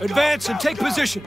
Advance and take position.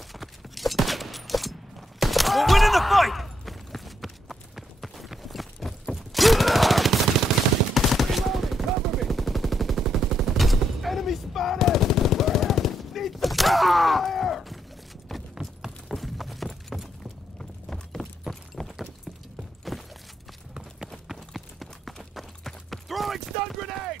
Throwing stun grenade!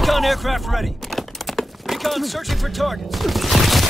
Recon aircraft ready. Recon searching for targets.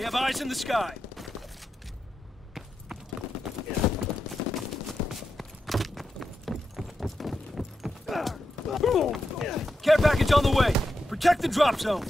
We have eyes in the sky. Care package on the way. Protect the drop zone.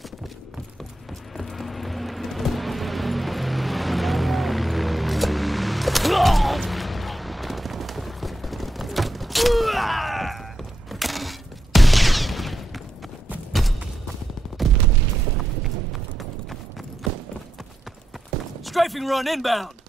Strafing run inbound.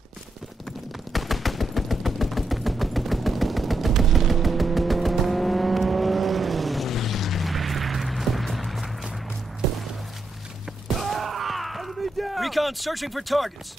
Recon searching for targets.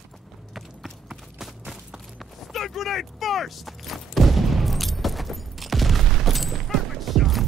Stun grenade first! Perfect shot!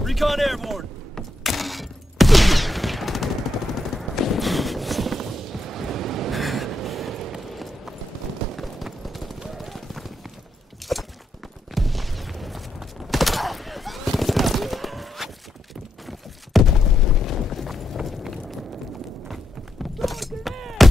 Recon airborne.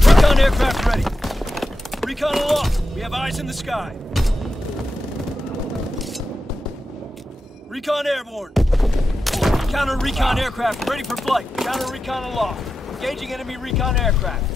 Recon aircraft ready. Recon aloft. We have eyes in the sky. Recon airborne. Counter recon aircraft ready for flight. Counter recon aloft. Engaging enemy recon aircraft.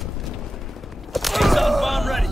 Azon bomb ready.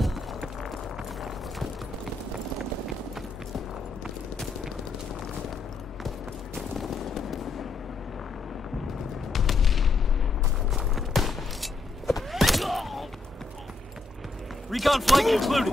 Recon flight concluded.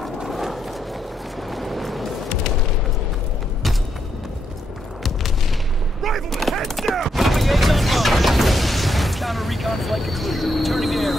Counter recon flight concluded. Returning to air.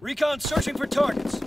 Recon searching for targets.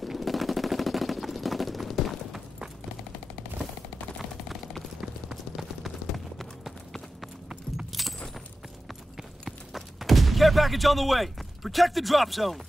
Care package on the way. Protect the drop zone.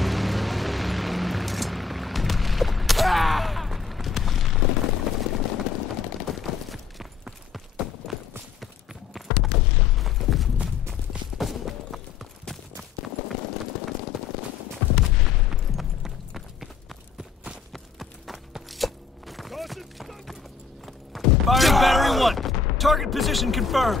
Target position confirmed.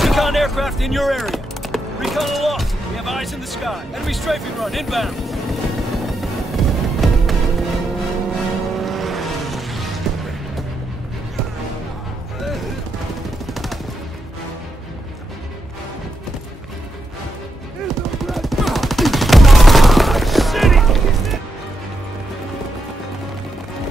Recon aircraft in your area. Recon aloft. We have eyes in the sky. Enemy strafing run inbound.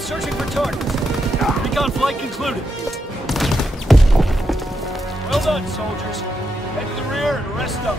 Searching for targets. Recon flight concluded. Well done, soldiers. Head to the rear and rest up.